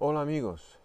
Hola amigos,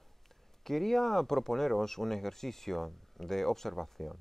quería proponeros un ejercicio de observación.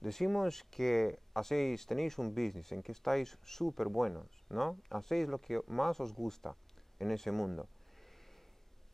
Decimos que hacéis, tenéis un business en que estáis súper buenos, ¿no? Hacéis lo que más os gusta en ese mundo.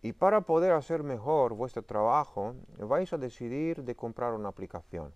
Y para poder hacer mejor vuestro trabajo, vais a decidir de comprar una aplicación.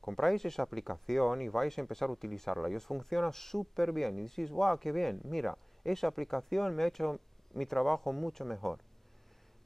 Compráis esa aplicación y vais a empezar a utilizarla y os funciona súper bien. Y decís, wow, qué bien, mira, esa aplicación me ha hecho mi trabajo mucho mejor.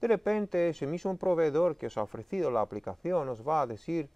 De repente, ese mismo proveedor que os ha ofrecido la aplicación os va a decir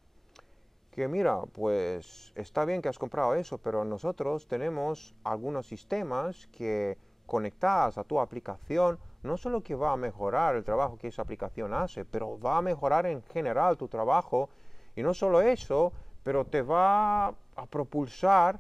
que, mira, pues está bien que has comprado eso, pero nosotros tenemos algunos sistemas que conectados a tu aplicación, no solo que va a mejorar el trabajo que esa aplicación hace, pero va a mejorar en general tu trabajo. Y no solo eso, pero te va a propulsar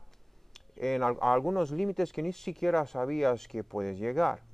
en algunos límites que ni siquiera sabías que puedes llegar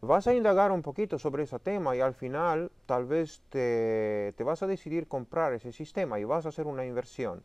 vas a indagar un poquito sobre ese tema y al final tal vez te, vas a decidir comprar ese sistema y vas a hacer una inversión.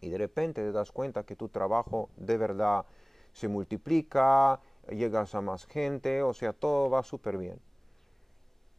Y de repente te das cuenta que tu trabajo de verdad se multiplica, llegas a más gente, o sea, todo va súper bien.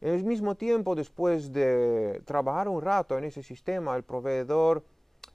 En el mismo tiempo, después de trabajar un rato en ese sistema, el proveedor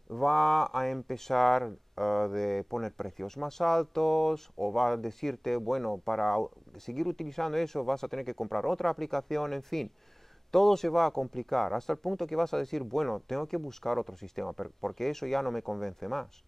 va a empezar a de poner precios más altos o va a decirte, bueno, para seguir utilizando eso vas a tener que comprar otra aplicación, en fin. Todo se va a complicar hasta el punto que vas a decir, bueno, tengo que buscar otro sistema porque eso ya no me convence más.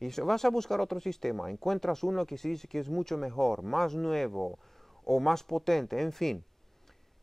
Y vas a buscar otro sistema, encuentras uno que se dice que es mucho mejor, más nuevo o más potente, en fin.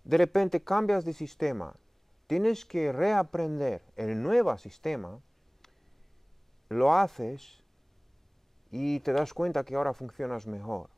De repente cambias de sistema, tienes que reaprender el nuevo sistema lo haces y te das cuenta que ahora funcionas mejor.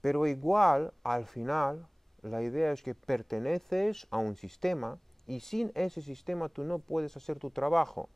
Pero igual, al final, la idea es que perteneces a un sistema y sin ese sistema tú no puedes hacer tu trabajo.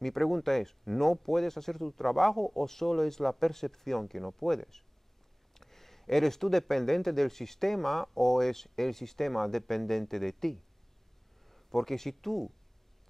Mi pregunta es, ¿no puedes hacer tu trabajo o solo es la percepción que no puedes? ¿Eres tú dependiente del sistema o es el sistema dependiente de ti? Porque si tú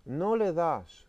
no le das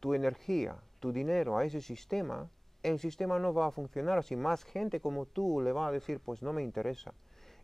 tu energía, tu dinero a ese sistema, el sistema no va a funcionar. Si más gente como tú le va a decir, pues no me interesa,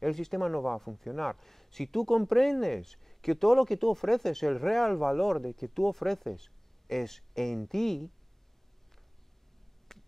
el sistema no va a funcionar. Si tú comprendes que todo lo que tú ofreces, el real valor de que tú ofreces es en ti,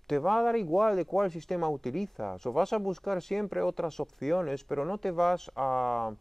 te va a dar igual de cuál sistema utilizas, o vas a buscar siempre otras opciones, pero no te vas a,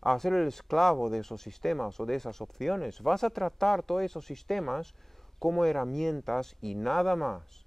a hacer el esclavo de esos sistemas o de esas opciones. Vas a tratar todos esos sistemas como herramientas y nada más.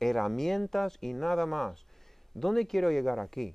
Herramientas y nada más. ¿Dónde quiero llegar aquí?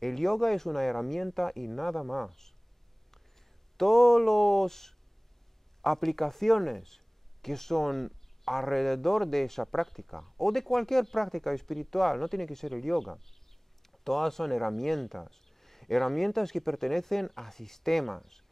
El yoga es una herramienta y nada más. Todas las aplicaciones que son alrededor de esa práctica o de cualquier práctica espiritual, no tiene que ser el yoga, todas son herramientas, herramientas que pertenecen a sistemas,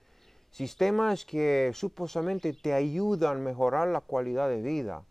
Sistemas que supuestamente te ayudan a mejorar la calidad de vida,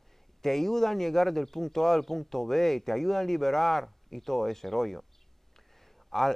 te ayudan a llegar del punto A al punto B, te ayudan a liberar y todo ese rollo.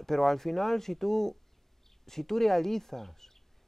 pero al final, si tú, si tú realizas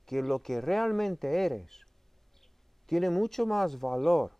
que lo que realmente eres tiene mucho más valor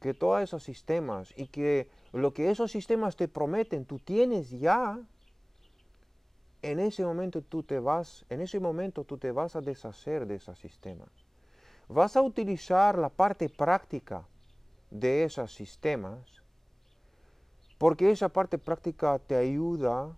que todos esos sistemas y que lo que esos sistemas te prometen tú tienes ya, en ese momento tú te vas, en ese momento tú te vas a deshacer de esos sistemas. Vas a utilizar la parte práctica de esos sistemas porque esa parte práctica te ayuda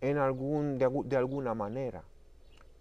en algún, de, alguna manera.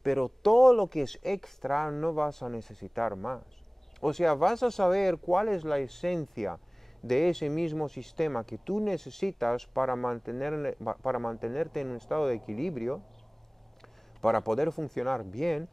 Pero todo lo que es extra no vas a necesitar más. O sea, vas a saber cuál es la esencia de ese mismo sistema que tú necesitas para, mantener, para mantenerte en un estado de equilibrio, para poder funcionar bien,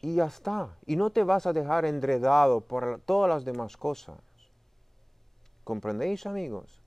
y ya está. Y no te vas a dejar enredado por todas las demás cosas. ¿Comprendéis, amigos?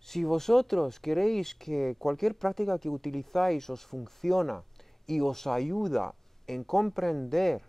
Si vosotros queréis que cualquier práctica que utilizáis os funciona y os ayuda en comprender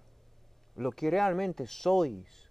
lo que realmente sois,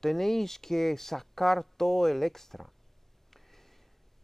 tenéis que sacar todo el extra.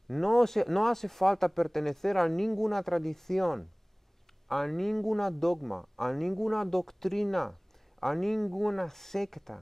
No, no hace falta pertenecer a ninguna tradición, a ninguna dogma, a ninguna doctrina, a ninguna secta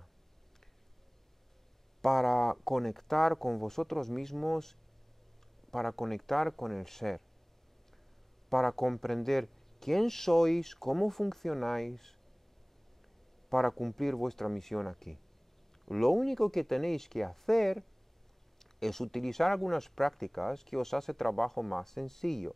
para conectar con vosotros mismos, para conectar con el ser. para comprender quién sois, cómo funcionáis, para cumplir vuestra misión aquí. Lo único que tenéis que hacer es utilizar algunas prácticas que os hace trabajo más sencillo.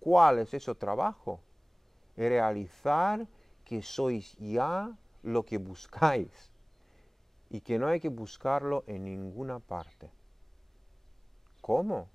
¿Cuál es ese trabajo? Realizar que sois ya lo que buscáis y que no hay que buscarlo en ninguna parte. ¿Cómo?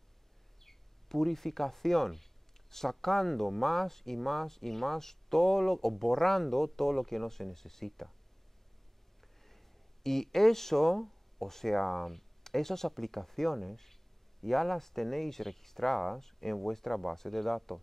Purificación, sacando más y más y más todo lo, o borrando todo lo que no se necesita. Y eso, o sea, esas aplicaciones ya las tenéis registradas en vuestra base de datos.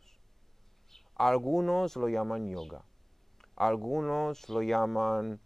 Algunos lo llaman yoga, algunos lo llaman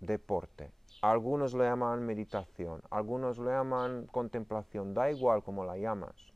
deporte, algunos lo llaman meditación, algunos lo llaman contemplación, da igual como la llamas.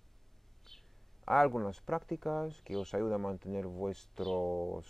Hay algunas prácticas que os ayudan a mantener vuestros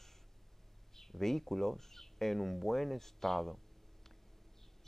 vehículos en un buen estado.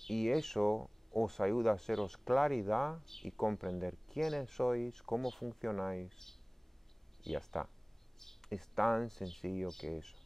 Y eso os ayuda a haceros claridad y comprender quiénes sois, cómo funcionáis. Y ya está. Es tan sencillo que eso.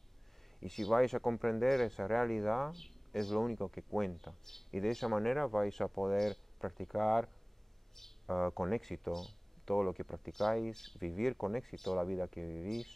Y si vais a comprender esa realidad, es lo único que cuenta. Y de esa manera vais a poder practicar ah, con éxito todo lo que practicáis, vivir con éxito la vida que vivís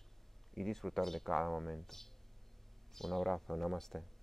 y disfrutar de cada momento. Un abrazo, namaste.